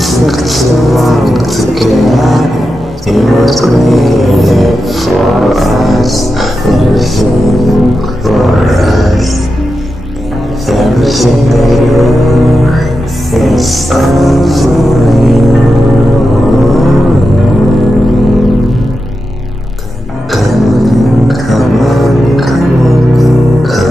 took long to get It was waiting for us, everything for us.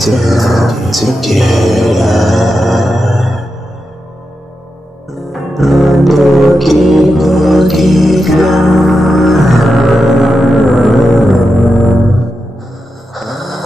still together. I'm looking, looking down.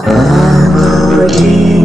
I'm looking.